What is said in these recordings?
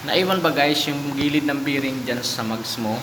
Naiwan ba guys yung gilid ng bearing dyan sa mags mo?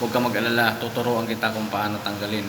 Huwag ka mag-alala, tuturuan kita kung paano tanggalin.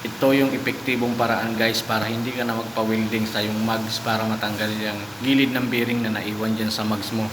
Ito yung epektibong paraan guys para hindi ka na magpa-welding sa yung mags para matanggal yung gilid ng bearing na naiwan dyan sa mags mo.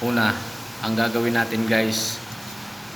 Una, ang gagawin natin guys,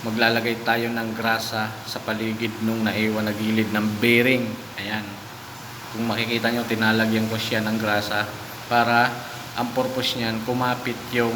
maglalagay tayo ng grasa sa paligid nung naiwan na gilid ng bearing. Ayan. Kung makikita nyo, tinalagyan ko siya ng grasa para ang purpose niyan, kumapit yung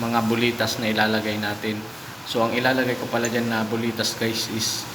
mga bulitas na ilalagay natin. So, ang ilalagay ko pala dyan na bulitas guys is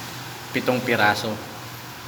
pitong piraso.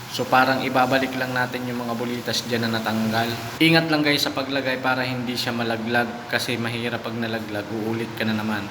So, parang ibabalik lang natin yung mga bulitas dyan na natanggal. Ingat lang guys sa paglagay para hindi siya malaglag kasi mahirap pag nalaglag, uulit ka na naman.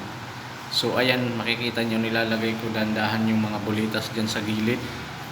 So, ayan, makikita nyo, nilalagay ko dandahan yung mga bulitas dyan sa gilid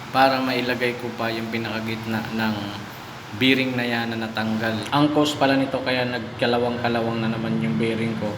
para mailagay ko pa yung pinakagitna ng bearing na yan na natanggal. Ang cause pala nito kaya nagkalawang-kalawang na naman yung bearing ko.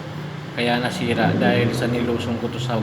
Kaya nasira dahil sa nilusong ko to sa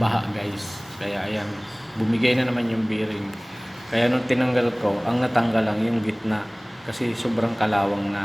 baha guys. Kaya ayan, bumigay na naman yung bearing. Kaya nung tinanggal ko, ang natanggal lang yung gitna kasi sobrang kalawang na.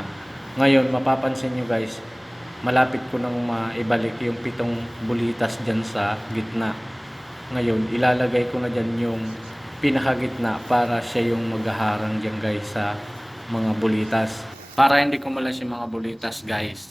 Ngayon, mapapansin nyo guys, malapit ko nang maibalik yung pitong bulitas dyan sa gitna. Ngayon, ilalagay ko na dyan yung pinakagitna para siya yung maghaharang dyan guys sa mga bulitas. Para hindi ko malas yung mga bulitas guys.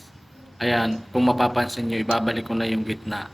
Ayan, kung mapapansin nyo, ibabalik ko na yung gitna.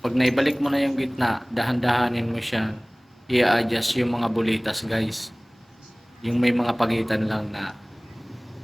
Pag naibalik mo na yung gitna, dahan-dahanin mo siya, i-adjust yung mga bulitas guys. Yung may mga pagitan lang na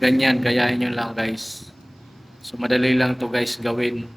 ganyan, gayahin nyo lang guys. So madali lang to guys gawin.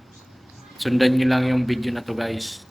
Sundan nyo lang yung video na to guys.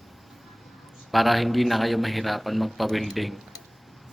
Para hindi na kayo mahirapan magpa-welding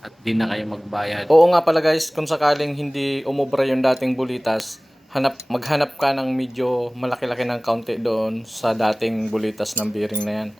at di na kayo magbayad. Oo nga pala guys, kung sakaling hindi umubra yung dating bulitas, hanap maghanap ka ng medyo malaki-laki ng kaunti doon sa dating bulitas ng bearing na yan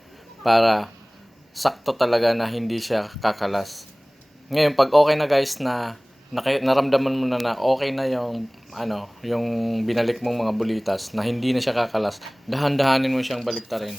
para sakto talaga na hindi siya kakalas. Ngayon, pag okay na guys na naki, naramdaman mo na na okay na yung ano, yung binalik mong mga bulitas na hindi na siya kakalas, dahan-dahanin mo siyang baliktarin.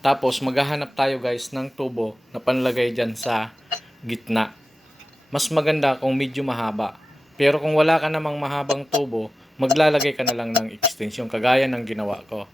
Tapos maghahanap tayo guys ng tubo na panlagay dyan sa gitna. Mas maganda kung medyo mahaba. Pero kung wala ka namang mahabang tubo, maglalagay ka na lang ng extension kagaya ng ginawa ko.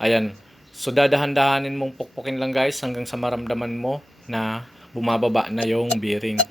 Ayan. So dadahan-dahanin mong pukpukin lang guys hanggang sa maramdaman mo na bumababa na yung bearing.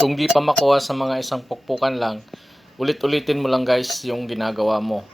Kung di pa makuha sa mga isang pukpukan lang, ulit-ulitin mo lang guys yung ginagawa mo.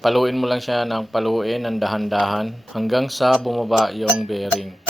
Paluin mo lang siya ng paluin ng dahan-dahan hanggang sa bumaba yung bearing.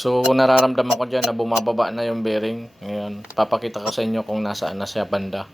So, nararamdaman ko dyan na bumababa na yung bearing. Ngayon, papakita ko sa inyo kung nasaan na siya banda.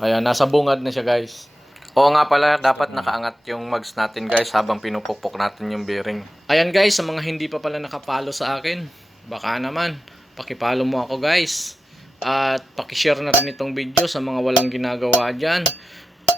Ayan, nasa bungad na siya guys. Oo nga pala, dapat nakaangat yung mags natin guys habang pinupukpok natin yung bearing. Ayan guys, sa mga hindi pa pala nakapalo sa akin, baka naman, pakipalo mo ako guys. At pakishare na rin itong video sa mga walang ginagawa dyan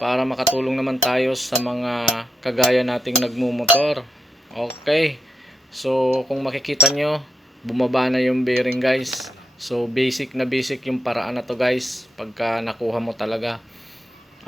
para makatulong naman tayo sa mga kagaya nating nagmumotor. Okay. So, kung makikita nyo, bumaba na yung bearing guys. So, basic na basic yung paraan na to guys pagka nakuha mo talaga.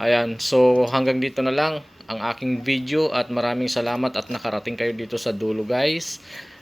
Ayan, so hanggang dito na lang ang aking video at maraming salamat at nakarating kayo dito sa dulo guys.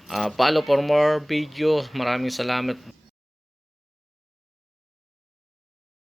Uh, follow for more video. Maraming salamat.